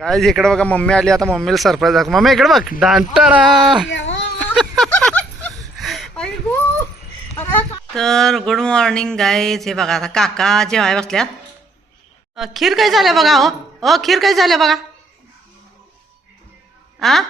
काय इकडे बघा मम्मी आली. आता मम्मीला सरप्राईज दाखव. मम्मी इकडे बघ. डांटाळा तर गुड मॉर्निंग गाईज हे बघा आता काका जेवाय बसल्या. खीर काय झाल्या बघा हो? अ खीर काय झाल्या बघा? आ?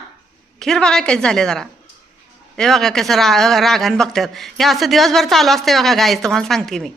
खीर बघा काही झाले जरा. हे बघा कसं रा रागान बघतात. हे असं दिवसभर चालू असते बघा गाईज तुम्हाला सांगते मी.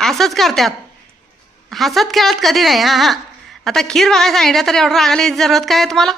असंच करतात. हसत खेळत कधी नाही हां हां. आता खीर बघायला सांगितलं तर एवढं रागायला जरूरत काय आहे तुम्हाला?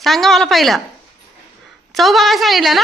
सांगा मला पहिलं. चव बघायला सांगितलं ना?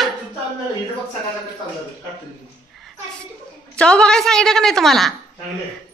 चव बघायला सांगितलं का नाही तुम्हाला?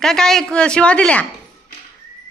का काय शिवा दिल्या?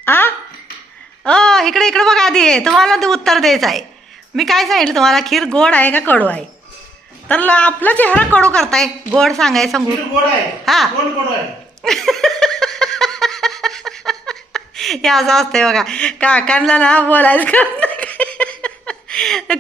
आ? अ इकडे इकडे बघा आधी. तुम्हाला ते उत्तर द्यायचं आहे. मी काय सांगितलं तुम्हाला? खीर गोड आहे का कडू आहे? तर ल- आपला चेहरा कडू करताय. गोड सांगाय सांगू. हा. हे असं असतंय बघा. काकांना ना बोलायचं कळत नाही.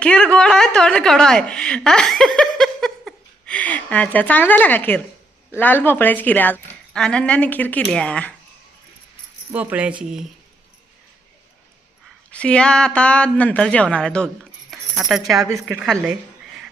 खीर गोड आहे तोंड कडो आहे. अच्छा चांगलं झालं का खीर? लाल भोपळ्याची केली आज. अनन्याने खीर केली आहे. भोपळ्याची. सिया आता नंतर जेवणार आहे दोघ. आता चहा बिस्किट खाल्लंय.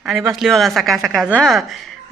आणि बसली बघा सकाळ सकाळचं.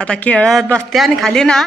आता खेळत बसते आणि खाली ना.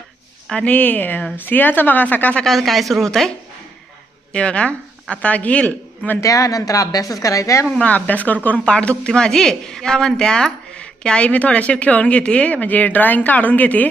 आणि सियाचं बघा सकाळ सकाळ काय सुरू होतं आहे हे बघा आता घेईल. म्हणत्या नंतर अभ्यासच करायचा आहे मग मला अभ्यास करून करून पाठ दुखती माझी. त्या म्हणत्या की आई मी थोड्याशी खेळून घेते म्हणजे ड्रॉइंग काढून घेते.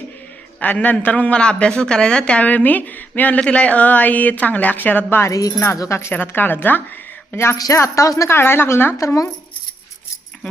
आणि नंतर मग मला अभ्यासच करायचा आहे. त्यावेळी मी मी म्हणलं तिला अ आई चांगल्या अक्षरात बारीक नाजूक अक्षरात काढत जा. म्हणजे अक्षर आत्तापासून काढायला लागलं ना तर मग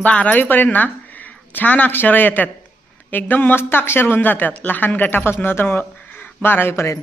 बारावीपर्यंत ना छान अक्षरं येतात. एकदम मस्त अक्षर होऊन जातात लहान गटापासून तर बारावीपर्यंत.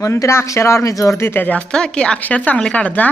म्हणून तिला अक्षरावर मी जोर देते जास्त की अक्षर चांगले काढत जा.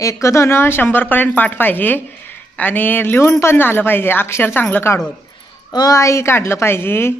एक दोन शंभरपर्यंत पाठ पाहिजे. आणि लिहून पण झालं पाहिजे अक्षर चांगलं काढून. अ आई काढलं पाहिजे.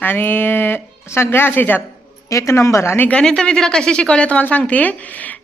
आणि सगळ्याच ह्याच्यात एक नंबर. आणि गणित मी तिला कशी शिकवले तुम्हाला सांगते.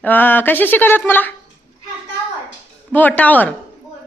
अं, कशी शिकवल्यात मला? बोटावर.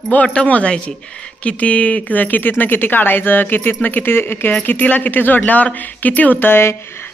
बोटं मोजायची. किती कितीतनं किती काढायचं कितीतनं किती कितीला किती जोडल्यावर किती होतं आहे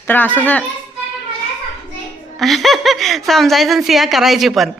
तर असं समजायचं आणि सिया करायची पण.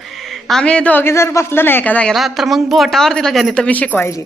आम्ही दोघे जर बसलं नाही एका जागेला तर मग बोटावर तिला गणित मी शिकवायची.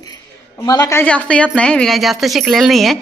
मला काही जास्त येत नाही मी काही जास्त शिकलेलं नाही आहे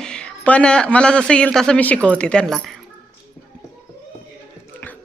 पण मला जसं येईल तसं मी शिकवते त्यांना.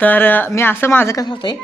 तर मी असं माझं कसं होतंय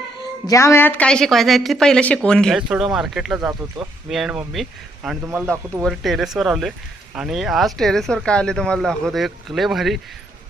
ज्या वेळात काय शिकवायचं आहे ते पहिलं शिकवून घे. थोडं मार्केटला जात होतो मी आणि मम्मी. आणि तुम्हाला दाखवतो वर टेरेसवर आले आणि आज टेरेसवर काय आले तुम्हाला दाखवतो एक लय भारी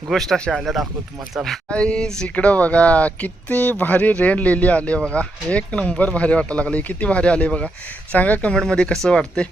गोष्ट अशी आल्या दाखवू तुम्हाला चला. इकडं बघा किती भारी रेन लिहिली आली बघा. एक नंबर भारी वाटायला लागली. किती भारी आले बघा. सांगा कमेंटमध्ये कसं वाटते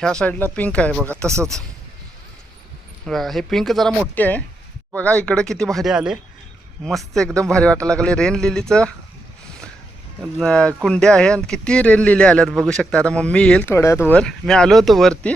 ह्या साईडला पिंक आहे बघा तसंच. बघा हे पिंक जरा मोठे आहे. बघा इकडं किती भारी आले. मस्त एकदम भारी वाटायला लागले. रेन लिलीचं कुंडे कुंड्या आहे आणि किती रेन लिली आल्यात बघू शकता. आता मम्मी येईल थोड्यात वर. मी आलो होतो वरती.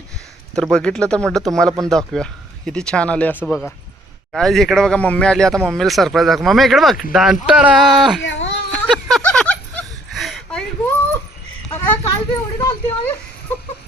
तर बघितलं तर म्हटलं तुम्हाला पण दाखवूया. किती छान आले असं बघा. काय इकडे बघा मम्मी आली आता मम्मीला सरप्राईज दाखव. मम्मी इकडे बघ. डांटाळा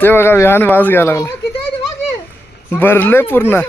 ते बघा विहान वास घ्यायला लागला. भरले पूर्ण.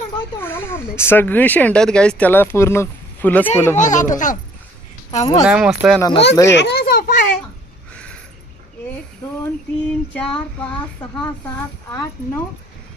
सगळी शेंड आहेत गाईस त्याला पूर्ण फुलंच फुलं भरले नाही मस्त. आहे ना नसलं एक दोन तीन चार पाच सहा सात आठ नऊ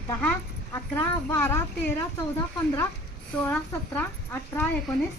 दहा अकरा बारा तेरा चौदा पंधरा सोळा सतरा अठरा एकोणीस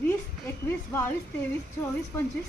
वीस एकवीस बावीस तेवीस चोवीस पंचवीस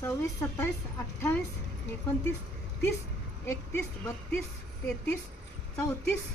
सव्वीस सत्तावीस अठ्ठावीस एकोणतीस तीस एकतीस बत्तीस तेहतीस चौतीस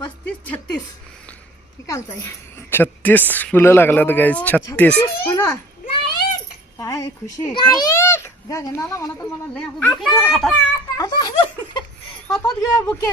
पस्तीस छत्तीस. ही कालचा आहे. छत्तीस फुलं लागल्यात गाईस छत्तीस. फुलं. काय खुशी आहे. गगनाला मला तर मला लय असं बुके घेऊन हातात. हातात. हातात घेऊया बुके.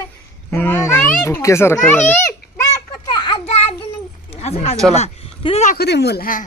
बुके सारखं झाले. चला. हा. तिथे दाखवते मुल हा.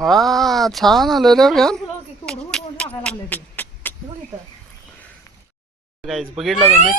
हा छान आलं रे. गाईज बघितलं तुम्ही?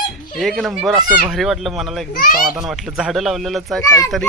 एक नंबर असं भारी वाटलं मनाला एकदम समाधान वाटलं. झाडं लावलेलंच आहे काहीतरी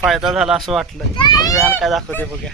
फायदा झाला असं वाटलं. विहान काय दाखवते बघूया.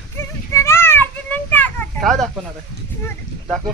काय दाखवणार दाखव.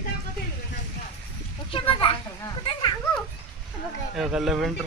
लव्हेंडर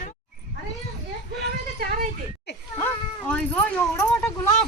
एवढा मोठा गुलाब.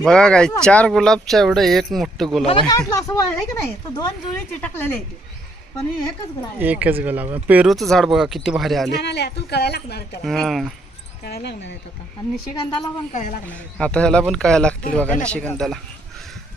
बघा काय चार गुलाबच्या एवढं एक मोठं गुलाब मला आहे. काय वाटलं असं वळलंय की नाही? तो दोन जुळे चिटकलेले आहेत पण हे एकच गुलाब आहे. एकच गुलाब आहे. पेरूचं झाड बघा किती भारी आले. छान आले. आतून कळायला लागणार आहेत त्याला. हा. कळायला लागणार आहेत आता. आणि निशिगंधाला पण कळायला लागणार आहेत. आता ह्याला पण काय लागतील बघा निशिगंधाला.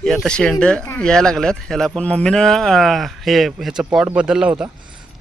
हे आता शेंड यायला लागल्यात. ह्याला पण मम्मीनं अं, हे ह्याचा पॉट बदलला होता.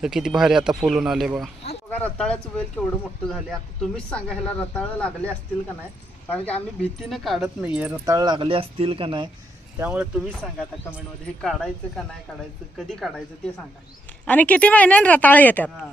तर किती भारी आता फुलून आले बघा. बघा रताळ्याचं वेल केवढं मोठं झाले. आता तुम्हीच सांगा ह्याला रताळ लागले असतील का नाही? कारण की आम्ही भीतीने काढत नाहीये रताळ लागले असतील का नाही? त्यामुळे तुम्हीच सांगा आता कमेंटमध्ये. हे काढायचं का नाही काढायचं कधी काढायचं ते सांगा. आणि किती महिन्याने रताळे येतात? हा.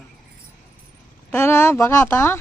तर बघा आता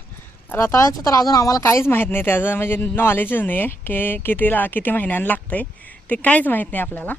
रताळ्याचं तर अजून आम्हाला काहीच माहीत नाही. त्याचं म्हणजे नॉलेजच नाही आहे की किती ला किती महिन्यानं लागतंय. ते काहीच माहीत नाही आपल्याला.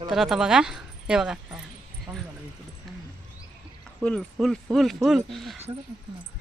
तर आता बघा हे बघा. फुल फुल फुल फुल.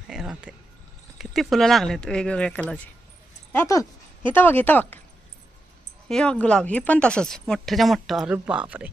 हे राहते किती फुलं लागलेत वेगवेगळ्या कलरची. यातून इथं बघ इथं बघ. हे बघ गुलाब ही पण तसंच. मोठ्याच्या मोठं. अरे बापरे.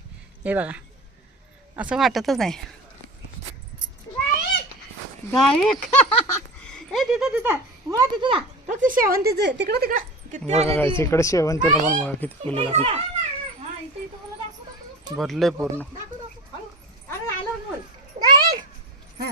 हे बघा. असं वाटतच नाही. गायक. ए तिथं तिथं. मुळा तिथं जा. फक्त शेवंतीचं. तिकडं तिकडं. किती बघा इकडे शेवंतीला पण बघा किती फुलं लागली भरले पूर्ण दाखव, दाखव. हळू. अरे आलं बोल हा.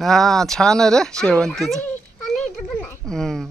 हा छान आहे रे शेवंतीचं.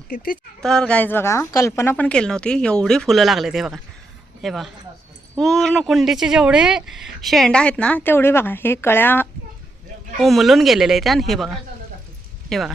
किती? तर गाईज बघा कल्पना पण केली नव्हती एवढी फुलं लागले ते बघा. हे बघा. पूर्ण कुंडीचे जेवढे शेंडा आहेत ना तेवढे बघा हे कळ्या उमलून गेलेले आहेत आणि हे बघा. हे बघा.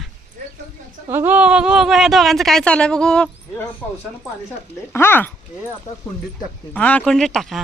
बघू बघू बघू या दोघांचं काय चालू आहे बघू. हे पावसानं पाणी साठले. हां. हे आता कुंडीत टाकते. हा कुंडीत टाका.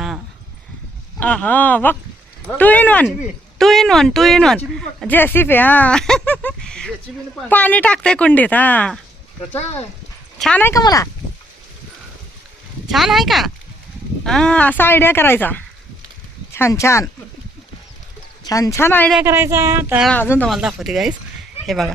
हा बघ. Two in one two in one two in one JCB हा. पाणी. टाकते कुंडीत हा. आहे. छान आहे का मला? छान आहे का? हा असा आयडिया करायचा. छान छान. छान छान आयडिया करायचा. तर अजून तुम्हाला दाखवते गाईस हे बघा.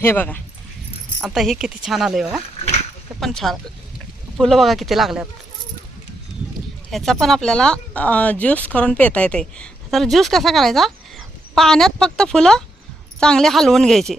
हे बघा. आता हे किती छान आलंय बघा. हे पण छान. फुलं बघा किती लागल्यात. ह्याचा पण आपल्याला ज्यूस करून पिता येते. तर ज्यूस कसा करायचा? पाण्यात फक्त फुलं चांगले हलवून घ्यायची.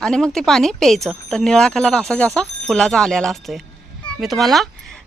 आणि मग ते पाणी प्यायचं. तर निळा कलर असा जसा फुलाचा आलेला असतो मी तुम्हाला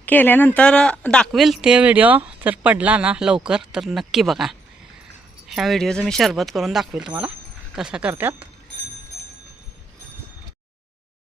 केल्यानंतर दाखवेल ते व्हिडिओ जर पडला ना लवकर तर नक्की बघा. ह्या व्हिडिओचं मी शरबत करून दाखवेल तुम्हाला कसा करतात.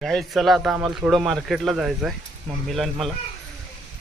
काही चला आता आम्हाला थोडं मार्केटला जायचं आहे मम्मीला आणि मला.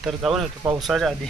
तर जाऊन येतो पावसाच्या आधी.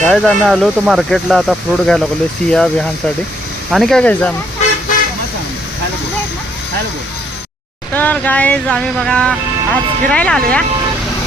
काय आम्ही आलो होतो मार्केटला आता फ्रूट घ्यायला लागलो सिया विहानसाठी आणि काय घ्यायचं आम्ही तर गायज आम्ही बघा आज फिरायला आलो या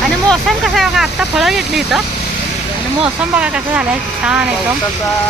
आणि मोसम कसा आहे बघा आत्ता फळं घेतली इथं. मोसम बघा कसं झालंय. छान एकदम.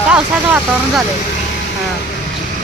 पावसाचं वातावरण झालंय. हां.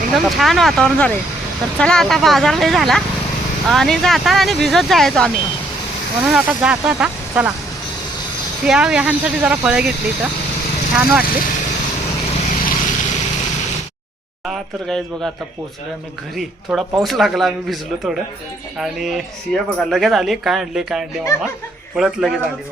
एकदम छान वातावरण झालंय. तर चला आता बाजार लय झाला. आणि जाताना आणि भिजत जायचो आम्ही. म्हणून आता जातो आता. चला. त्या विहांसाठी जरा फळं घेतली इथं. छान वाटली. हा तर गाईज बघा आता पोहोचलोय आम्ही घरी. थोडा पाऊस लागला आम्ही भिजलो थोडं. आणि सिया बघा लगेच आली. काय आणले काय आणले मामा? पळत लगेच आली.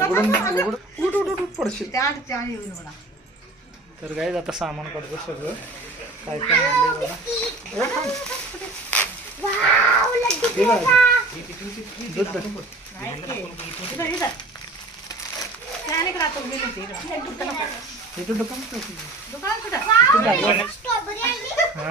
उघडून उघड उठ उठ उठ उठ पडशील तर गाईज आता सामान काढतो सगळं. काय काय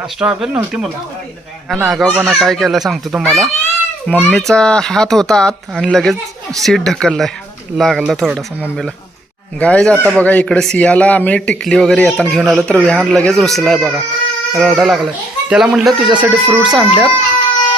स्ट्रॉबेरी नव्हती मला. ना आगाऊपणा काय केलं सांगतो तुम्हाला. मम्मीचा हात होता आत आणि लगेच सीट ढकललाय. लागलं थोडासा मम्मीला. गायज आता बघा इकडे सियाला आम्ही टिकली वगैरे येताना घेऊन आलो तर विहान लगेच रुसलाय बघा. रडा लागलाय. त्याला म्हटलं तुझ्यासाठी फ्रुट्स आणल्यात.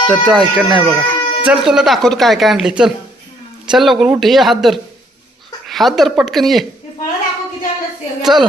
तर तो ऐकत नाही बघा. चल तुला दाखवतो काय काय आणले. चल. चल लवकर उठ ये हात धर. हात धर पटकन ये. चल.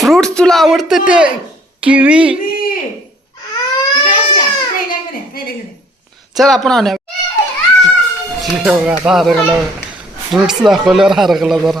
फ्रुट्स तुला आवडतं ते. किवी. चल आपण आणूया. आता हरगला फ्रुट्स दाखवल्यावर हरगला जरा.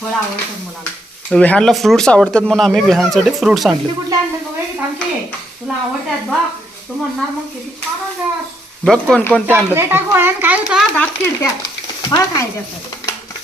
फळ आवडतात विहानला फ्रुट्स आवडतात म्हणून आम्ही विहानसाठी फ्रुट्स आणले. कुठले आणले बघ थांबते तुला आवडतात बघ तू म्हणणार मग किती छान आणलं. बघ कोण कोणते आणलं चॉकलेटा गोळ्यान काय होतं दात किडत्यात फळ खायचे असतात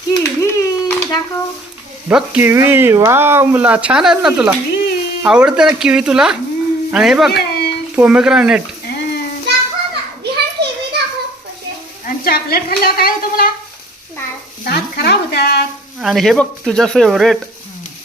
किवी दाखव बघ किवी वा मुला छान आहेत ना तुला. आवडते ना किवी तुला? आणि हे बघ पोमेग्रानेट आणि चॉकलेट खाल्ल्यावर काय होतं मला? दात. खराब होत्यात. आणि हे बघ तुझा फेवरेट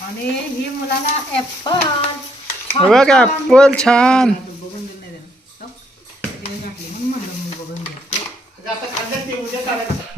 आणि ही मुलाला ऍपल हे बघ ऍपल छान.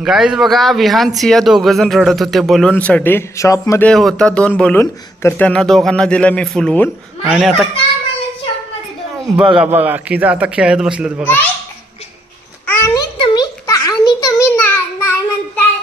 गाईज बघा विहान सिया दोघ जण रडत होते बलून साठी शॉपमध्ये होता दोन बलून तर त्यांना दोघांना दिला मी फुलवून. आणि आता बघा बघा की आता खेळत बसलेत बघा आणि तुम्ही आणि तुम्ही नाही नाही म्हणताय नाही म्हणताय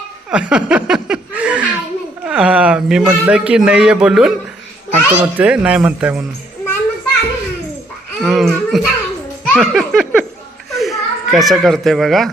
हा, मी म्हटलं की नाही आहे बोलून. आणि तो म्हणते नाही म्हणताय म्हणून. कसं करते बघा. आहे.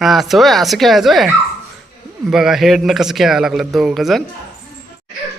हा सोय असं खेळायचं होय. बघा हेडनं कसं खेळायला लागलं दोघ जण.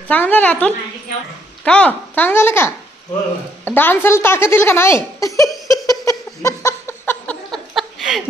चांगलं झालं अतुल का हो? चांगलं झालं का? डान्सला ताकद येईल का नाही?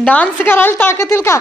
डान्स करायला ताकद येईल का?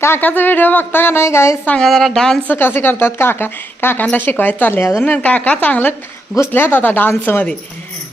काकाचा व्हिडिओ बघता का नाही काय सांगा जरा डान्स कसे करतात काका? काकांना शिकवायचं चालले अजून. काका चांगलं घुसल्यात आता डान्समध्ये.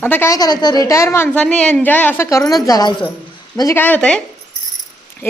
आता काय करायचं? रिटायर माणसांनी एन्जॉय असं करूनच जगायचं. म्हणजे काय होतं आहे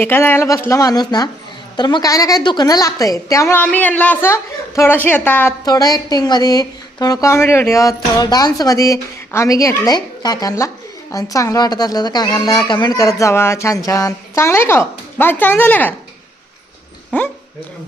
एका जागेला बसलं माणूस ना तर मग काय ना काय दुखणं लागतं आहे त्यामुळं आम्ही यांना असं थोडं शेतात थोडं ॲक्टिंगमध्ये थोडं कॉमेडी व्हिडिओ थोडं डान्समध्ये आम्ही घेतलं आहे काकांना. आणि चांगलं वाटत असलं तर काकांना कमेंट करत जावा छान छान. चांगलं आहे का हो? भाजी चांगलं झालं का? हं?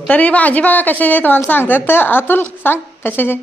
तरी भाजी बघा कशाची आहे तुम्हाला सांगतात तर अतुल सांग कशाची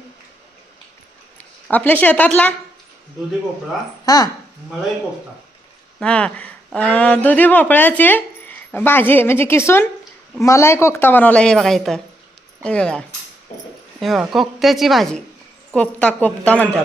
आपल्या शेतातला? दुधी भोपळा हां. मलाई कोफ्ता. हां. दुधी भोपळ्याची भाजी म्हणजे किसून मलाई कोफ्ता बनवला हे बघा इथं. हे बघा. हे बघा कोफ्त्याची भाजी. कोफ्ता कोफ्ता म्हणतात.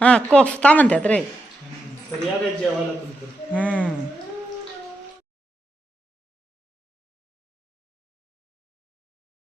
हां कोफ्ता म्हणतात रे. तर या काय जेवायला तुमचं हम्म.